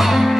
好。